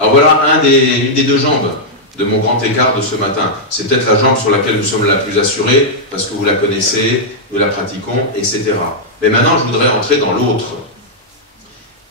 Alors voilà un des, une des deux jambes de mon grand écart de ce matin. C'est peut-être la jambe sur laquelle nous sommes la plus assurés, parce que vous la connaissez, nous la pratiquons, etc. Mais maintenant, je voudrais entrer dans l'autre,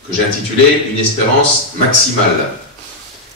que j'ai intitulé Une espérance maximale.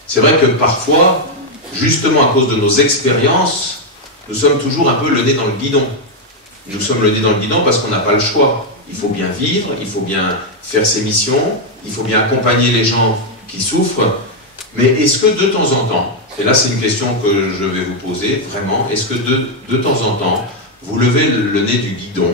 C'est vrai que parfois, justement à cause de nos expériences, nous sommes toujours un peu le nez dans le guidon. Nous sommes le nez dans le guidon parce qu'on n'a pas le choix. Il faut bien vivre, il faut bien faire ses missions, il faut bien accompagner les gens qui souffrent. Mais est-ce que de temps en temps, et là c'est une question que je vais vous poser vraiment, est-ce que de, temps en temps, vous levez le nez du guidon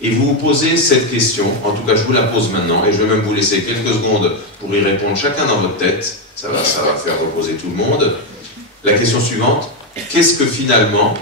et vous vous posez cette question, en tout cas je vous la pose maintenant, et je vais même vous laisser quelques secondes pour y répondre chacun dans votre tête, ça va, ça va faire reposer tout le monde. La question suivante, qu'est-ce que finalement,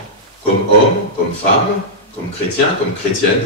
comme homme, comme femme, comme chrétien, comme chrétienne,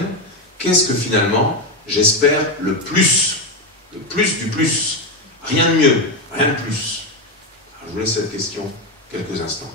qu'est-ce que finalement j'espère le plus, le plus du plus, rien de mieux, rien de plus Je vous laisse cette question quelques instants.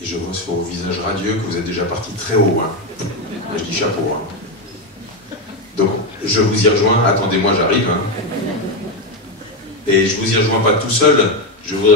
Et je vois sur vos visages radieux que vous êtes déjà parti très haut. Hein. je dis chapeau. Hein. Donc, je vous y rejoins. Attendez-moi, j'arrive. Hein. Et je vous y rejoins pas tout seul. Je vous,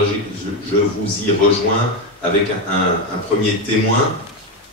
je vous y rejoins avec un, premier témoin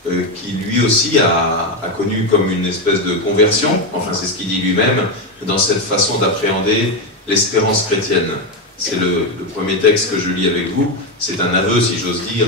euh, qui lui aussi a, connu comme une espèce de conversion, enfin c'est ce qu'il dit lui-même, dans cette façon d'appréhender l'espérance chrétienne. C'est le, premier texte que je lis avec vous, c'est un aveu si j'ose dire,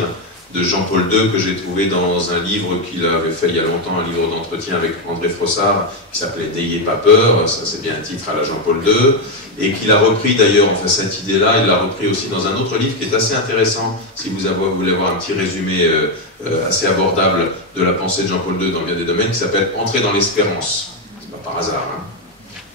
de Jean-Paul II que j'ai trouvé dans un livre qu'il avait fait il y a longtemps, un livre d'entretien avec André Frossard qui s'appelait N'ayez pas peur, ça c'est bien un titre à la Jean-Paul II, et qu'il a repris d'ailleurs, enfin cette idée-là, il l'a repris aussi dans un autre livre qui est assez intéressant, si vous, voulez avoir un petit résumé euh, euh, assez abordable de la pensée de Jean-Paul II dans bien des domaines, qui s'appelle Entrer dans l'espérance. C'est pas par hasard. Hein.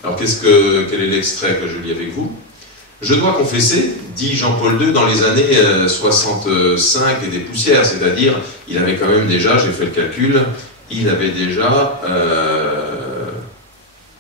Alors qu'est-ce que, quel est l'extrait que je lis avec vous? Je dois confesser, dit Jean-Paul II, dans les années 65 euh, et des poussières, c'est-à-dire, il avait quand même déjà, j'ai fait le calcul, il avait déjà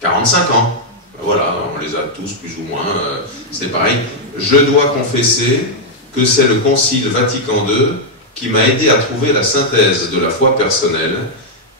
45 euh, ans. Voilà, on les a tous plus ou moins, euh, c'est pareil. Je dois confesser que c'est le Concile Vatican II qui m'a aidé à trouver la synthèse de la foi personnelle,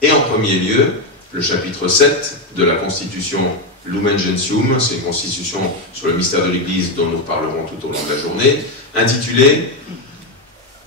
et en premier lieu, le chapitre 7 de la Constitution Lumen Gentium, c'est une constitution sur le mystère de l'Église dont nous parlerons tout au long de la journée, intitulée,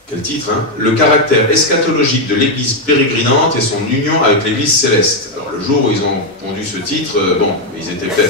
quel titre hein Le caractère eschatologique de l'Église pérégrinante et son union avec l'Église céleste. Alors le jour où ils ont pondu ce titre, euh, bon, ils étaient peut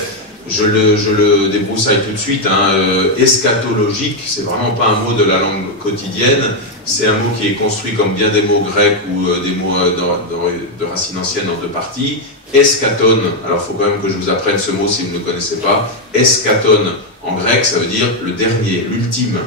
je le, je le débroussaille tout de suite, hein, euh, eschatologique, c'est vraiment pas un mot de la langue quotidienne, c'est un mot qui est construit comme bien des mots grecs ou euh, des mots de, de racines anciennes en deux parties, Eschaton, alors il faut quand même que je vous apprenne ce mot si vous ne le connaissez pas. Eschaton, en grec, ça veut dire le dernier, l'ultime.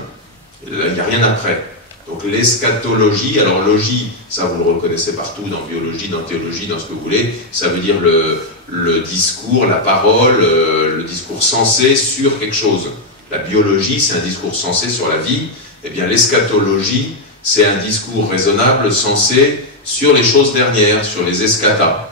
Il n'y a rien après. Donc l'eschatologie, alors logie, ça vous le reconnaissez partout, dans biologie, dans théologie, dans ce que vous voulez, ça veut dire le, le discours, la parole, euh, le discours sensé sur quelque chose. La biologie, c'est un discours sensé sur la vie. Eh bien, l'eschatologie, c'est un discours raisonnable, sensé sur les choses dernières, sur les eschatas.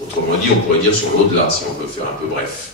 Autrement dit, on pourrait dire sur l'au-delà, si on veut faire un peu bref.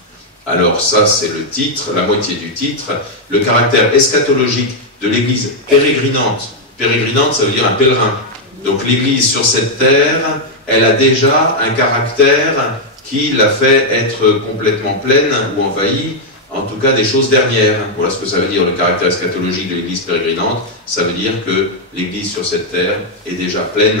Alors ça, c'est le titre, la moitié du titre, le caractère eschatologique de l'Église pérégrinante. Pérégrinante, ça veut dire un pèlerin. Donc l'Église sur cette terre, elle a déjà un caractère qui la fait être complètement pleine ou envahie, en tout cas des choses dernières. Voilà ce que ça veut dire, le caractère eschatologique de l'Église pérégrinante. Ça veut dire que l'Église sur cette terre est déjà pleine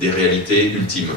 des réalités ultimes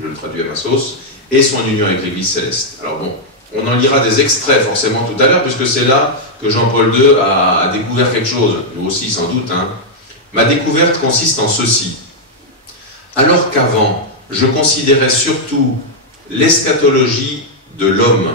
je le traduis à ma sauce, et son union avec l'Église céleste. Alors bon, on en lira des extraits forcément tout à l'heure, puisque c'est là que Jean-Paul II a, découvert quelque chose, nous aussi sans doute. Hein. Ma découverte consiste en ceci. Alors qu'avant, je considérais surtout l'eschatologie de l'homme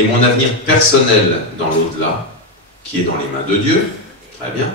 et mon avenir personnel dans l'au-delà, qui est dans les mains de Dieu, très bien,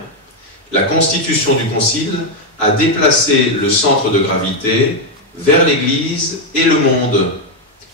la constitution du Concile a déplacé le centre de gravité vers l'Église et le monde,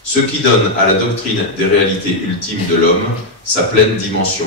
ce qui donne à la doctrine des réalités ultimes de l'homme sa pleine dimension.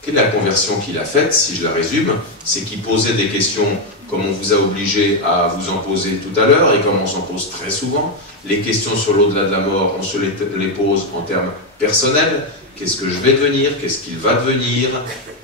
Quelle est la conversion qu'il a faite, si je la résume? C'est qu'il posait des questions comme on vous a obligé à vous en poser tout à l'heure et comme on s'en pose très souvent. Les questions sur l'au-delà de la mort, on se les, pose en termes personnels. Qu'est-ce que je vais devenir? Qu'est-ce qu'il va devenir?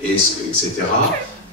Etc.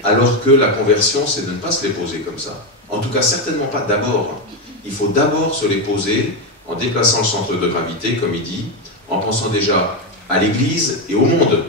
Alors que la conversion, c'est de ne pas se les poser comme ça. En tout cas, certainement pas d'abord il faut d'abord se les poser en déplaçant le centre de gravité, comme il dit, en pensant déjà à l'Église et au monde.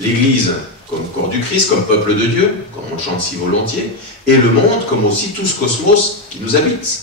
L'Église comme corps du Christ, comme peuple de Dieu, comme on chante si volontiers, et le monde comme aussi tout ce cosmos qui nous habite.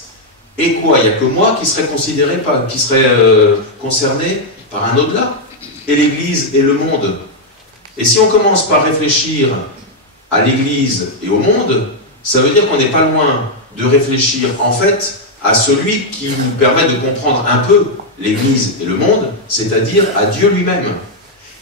Et quoi Il n'y a que moi qui serait considéré, qui serait euh, concerné par un au-delà? Et l'Église et le monde Et si on commence par réfléchir à l'Église et au monde, ça veut dire qu'on n'est pas loin de réfléchir en fait à celui qui nous permet de comprendre un peu l'Église et le monde, c'est-à-dire à Dieu lui-même.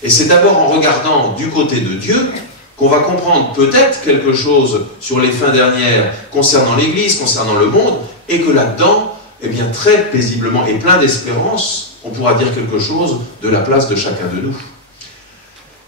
Et c'est d'abord en regardant du côté de Dieu qu'on va comprendre peut-être quelque chose sur les fins dernières concernant l'Église, concernant le monde, et que là-dedans, eh bien, très paisiblement et plein d'espérance, on pourra dire quelque chose de la place de chacun de nous.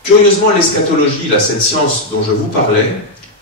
Curieusement, l'eschatologie, cette science dont je vous parlais,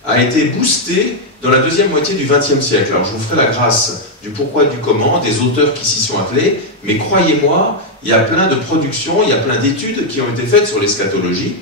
a été boostée dans la deuxième moitié du XXe siècle. Alors je vous ferai la grâce du pourquoi, du comment, des auteurs qui s'y sont appelés, mais croyez-moi, il y a plein de productions, il y a plein d'études qui ont été faites sur l'eschatologie,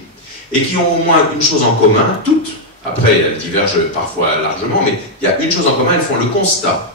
et qui ont au moins une chose en commun, toutes, après elles divergent parfois largement, mais il y a une chose en commun, elles font le constat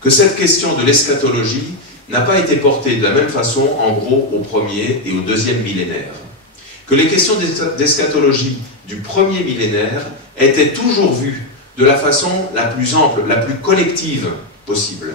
que cette question de l'eschatologie n'a pas été portée de la même façon, en gros, au premier et au deuxième millénaire. Que les questions d'eschatologie du premier millénaire étaient toujours vues de la façon la plus ample, la plus collective possible.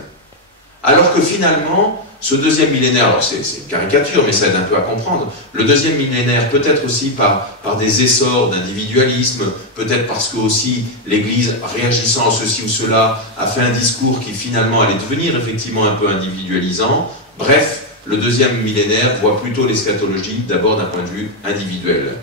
Alors que finalement, ce deuxième millénaire, alors c'est une caricature, mais ça aide un peu à comprendre, le deuxième millénaire, peut-être aussi par, des essors d'individualisme, peut-être parce que aussi l'Église, réagissant à ceci ou cela, a fait un discours qui finalement allait devenir effectivement un peu individualisant. Bref, le deuxième millénaire voit plutôt l'eschatologie d'abord d'un point de vue individuel.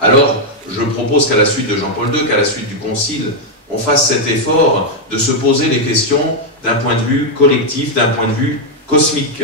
Alors, je propose qu'à la suite de Jean-Paul II, qu'à la suite du Concile, on fasse cet effort de se poser les questions d'un point de vue collectif, d'un point de vue cosmique.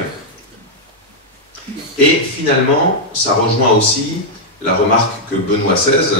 Et finalement, ça rejoint aussi la remarque que Benoît XVI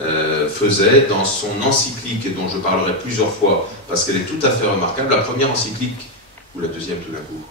euh, faisait dans son encyclique, dont je parlerai plusieurs fois, parce qu'elle est tout à fait remarquable, la première encyclique, ou la deuxième tout d'un coup.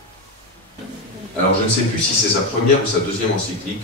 Alors je ne sais plus si c'est sa première ou sa deuxième encyclique.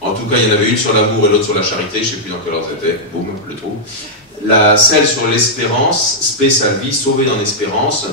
En tout cas, il y en avait une sur l'amour et l'autre sur la charité, je ne sais plus dans quel ordre c'était, boum, le trou. La, celle sur l'espérance, Spe Salvi, sauvé dans l'espérance,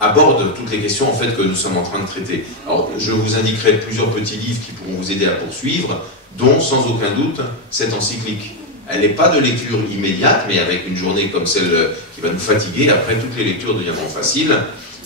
aborde toutes les questions en fait que nous sommes en train de traiter. Alors, je vous indiquerai plusieurs petits livres qui pourront vous aider à poursuivre, dont sans aucun doute cette encyclique. Elle n'est pas de lecture immédiate, mais avec une journée comme celle qui va nous fatiguer, après toutes les lectures deviendront faciles.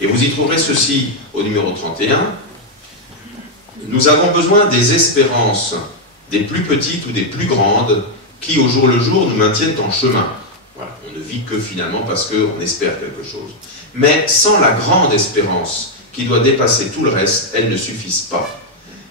Et vous y trouverez ceci au numéro 31. Nous avons besoin des espérances, des plus petites ou des plus grandes, qui au jour le jour nous maintiennent en chemin. Voilà, on ne vit que finalement parce qu'on espère quelque chose mais sans la grande espérance qui doit dépasser tout le reste, elles ne suffisent pas.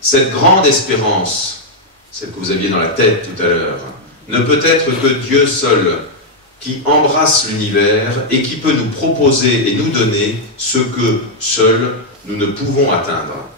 Cette grande espérance, celle que vous aviez dans la tête tout à l'heure, ne peut être que Dieu seul, qui embrasse l'univers et qui peut nous proposer et nous donner ce que seuls nous ne pouvons atteindre.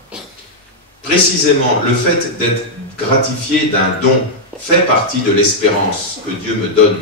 Précisément, le fait d'être gratifié d'un don fait partie de l'espérance que Dieu me donne.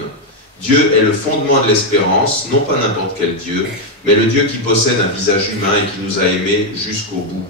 Dieu est le fondement de l'espérance, non pas n'importe quel Dieu, mais le Dieu qui possède un visage humain et qui nous a aimés jusqu'au bout,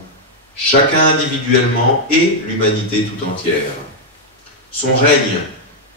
chacun individuellement et l'humanité tout entière. Son règne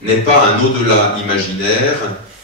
n'est pas un au-delà imaginaire,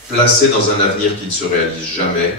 placé dans un avenir qui ne se réalise jamais.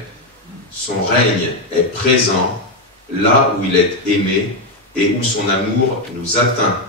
Son règne est présent là où il est aimé et où son amour nous atteint.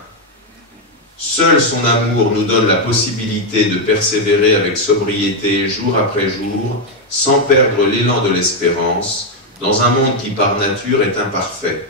Seul son amour nous donne la possibilité de persévérer avec sobriété jour après jour sans perdre l'élan de l'espérance, dans un monde qui par nature est imparfait.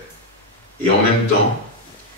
Et en même temps,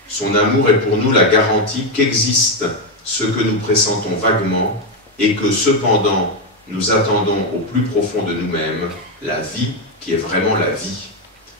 son amour est pour nous la garantie qu'existe ce que nous pressentons vaguement et que cependant nous attendons au plus profond de nous-mêmes, la vie qui est vraiment la vie.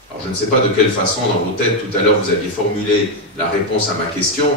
Alors je ne sais pas de quelle façon dans vos têtes tout à l'heure vous aviez formulé la réponse à ma question,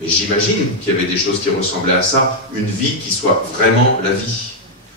mais j'imagine qu'il y avait des choses qui ressemblaient à ça, une vie qui soit vraiment la vie.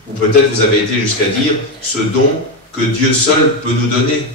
Ou peut-être vous avez été jusqu'à dire ce don que Dieu seul peut nous donner.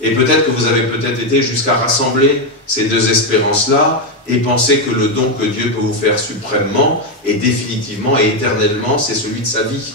Et peut-être que vous avez peut-être été jusqu'à rassembler ces deux espérances-là et penser que le don que Dieu peut vous faire suprêmement et définitivement et éternellement, c'est celui de sa vie.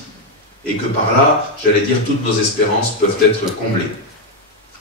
Et que par là, j'allais dire, toutes nos espérances peuvent être comblées.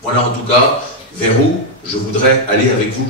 Voilà en tout cas vers où je voudrais aller avec vous.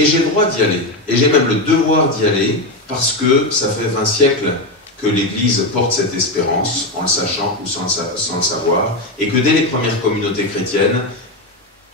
Et j'ai le droit d'y aller. Et j'ai même le devoir d'y aller parce que ça fait 20 siècles que l'Église porte cette espérance, en le sachant ou sans, le savoir, et que dès les premières communautés chrétiennes,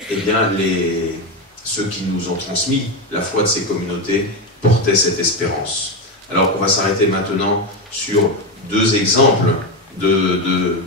eh bien, les, ceux qui nous ont transmis la foi de ces communautés portaient cette espérance. Alors, on va s'arrêter maintenant sur deux exemples de, de,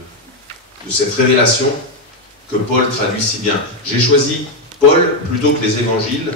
de cette révélation que Paul traduit si bien. J'ai choisi Paul plutôt que les évangiles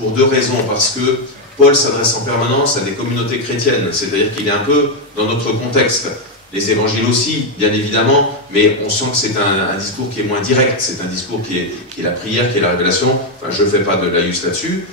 pour deux raisons. Parce que Paul s'adresse en permanence à des communautés chrétiennes, c'est-à-dire qu'il est un peu dans notre contexte. Les évangiles aussi, bien évidemment, mais on sent que c'est un, discours qui est moins direct, c'est un discours qui est, la prière, qui est la révélation. Enfin, je ne fais pas de laïus là-dessus.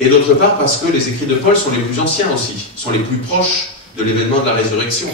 Et d'autre part, parce que les écrits de Paul sont les plus anciens aussi, sont les plus proches de l'événement de la résurrection.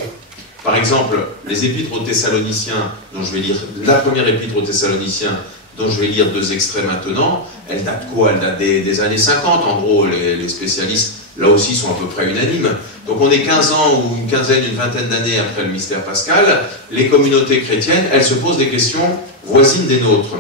Par exemple, les épîtres aux Thessaloniciens, dont je vais lire la première épître aux Thessaloniciens, dont je vais lire deux extraits maintenant, elle date quoi? Elle date des, années 50, en gros, les, spécialistes, là aussi, sont à peu près unanimes. Donc on est 15 ans ou une quinzaine, une vingtaine d'années après le mystère pascal, les communautés chrétiennes, elles se posent des questions voisines des nôtres.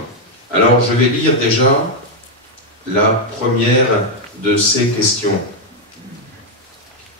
Alors je vais lire déjà la première de ces questions.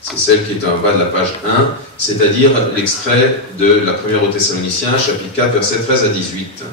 C'est celle qui est en bas de la page 1, c'est-à-dire l'extrait de la première aux Thessaloniciens, chapitre 4, verset 13 à 18.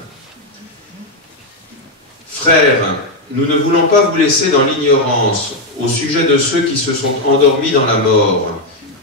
Frères, nous ne voulons pas vous laisser dans l'ignorance au sujet de ceux qui se sont endormis dans la mort.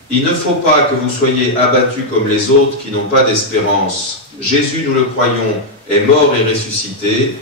Il ne faut pas que vous soyez abattus comme les autres qui n'ont pas d'espérance. Jésus, nous le croyons, est mort et ressuscité.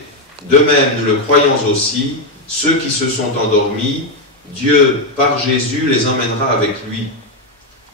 De même, nous le croyons aussi, ceux qui se sont endormis, Dieu, par Jésus, les emmènera avec lui.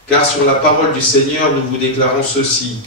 Car sur la parole du Seigneur, nous vous déclarons ceci.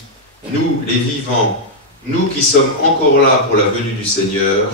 Nous, les vivants, nous qui sommes encore là pour la venue du Seigneur,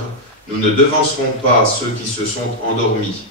nous ne devancerons pas ceux qui se sont endormis.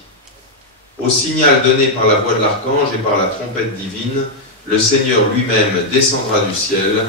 Au signal donné par la voix de l'archange et par la trompette divine, le Seigneur lui-même descendra du ciel,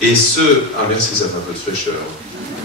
et ceux, ah merci,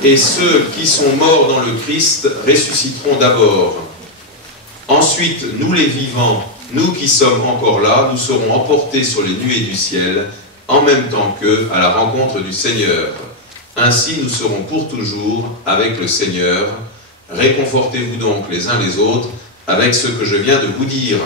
et ceux qui sont morts dans le Christ ressusciteront d'abord. Ensuite, nous les vivants, nous qui sommes encore là, nous serons emportés sur les nuées du ciel, en même temps qu'eux, à la rencontre du Seigneur. Ainsi nous serons pour toujours avec le Seigneur. Réconfortez-vous donc les uns les autres avec ce que je viens de vous dire.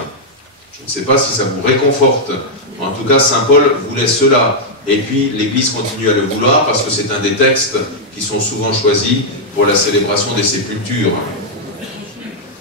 Je ne sais pas si ça vous réconforte. En tout cas, Saint Paul voulait cela. Et puis l'Église continue à le vouloir parce que c'est un des textes qui sont souvent choisis pour la célébration des sépultures.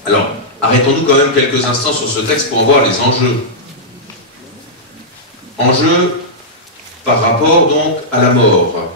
Alors, arrêtons-nous quand même quelques instants sur ce texte pour voir les enjeux. Enjeux par rapport donc à la mort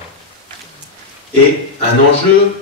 et un enjeu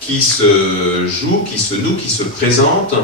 qui se joue, qui se noue, qui se présente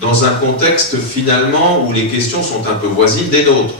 dans un contexte finalement où les questions sont un peu voisines des nôtres.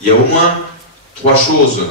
Il y a au moins trois choses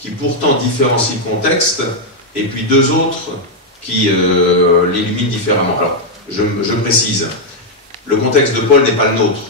qui pourtant différencient le contexte, et puis deux autres qui euh, l'illuminent différemment. Alors, je, précise, le contexte de Paul n'est pas le nôtre.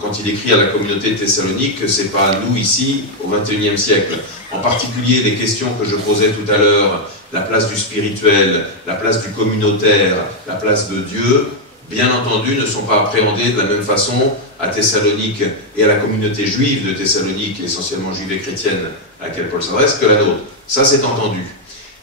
Quand il écrit à la communauté thessalonique, c'est pas nous ici au XXIe siècle en particulier les questions que je posais tout à l'heure, la place du spirituel, la place du communautaire, la place de Dieu, bien entendu, ne sont pas appréhendées de la même façon à Thessalonique et à la communauté juive de Thessalonique, essentiellement juive et chrétienne, à laquelle Paul s'adresse, que la nôtre. Ça, c'est entendu.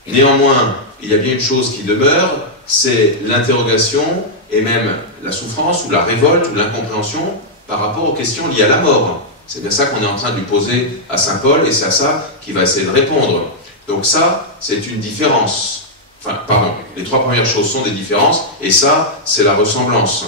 Néanmoins, il y a bien une chose qui demeure, c'est l'interrogation et même la souffrance ou la révolte ou l'incompréhension par rapport aux questions liées à la mort. C'est bien ça qu'on est en train de lui poser à Saint Paul et c'est à ça qu'il va essayer de répondre. Donc ça, c'est une différence. Enfin, pardon, les trois premières choses sont des différences et ça, c'est la ressemblance.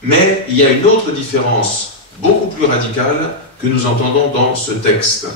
Mais il y a une autre différence beaucoup plus radicale que nous entendons dans ce texte.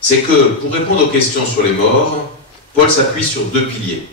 C'est que pour répondre aux questions sur les morts, Paul s'appuie sur deux piliers.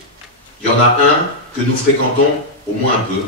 Il y en a un que nous fréquentons au moins un peu,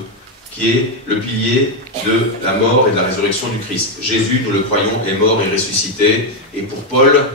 qui est le pilier de la mort et de la résurrection du Christ. Jésus, nous le croyons, est mort et ressuscité, et pour Paul,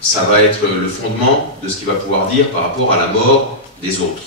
ça va être le fondement de ce qu'il va pouvoir dire par rapport à la mort des autres.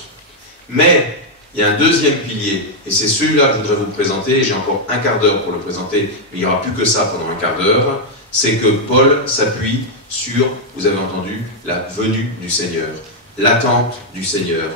Mais il y a un deuxième pilier, et c'est celui-là que je voudrais vous présenter, j'ai encore un quart d'heure pour le présenter, mais il n'y aura plus que ça pendant un quart d'heure, c'est que Paul s'appuie sur, vous avez entendu, la venue du Seigneur, l'attente du Seigneur.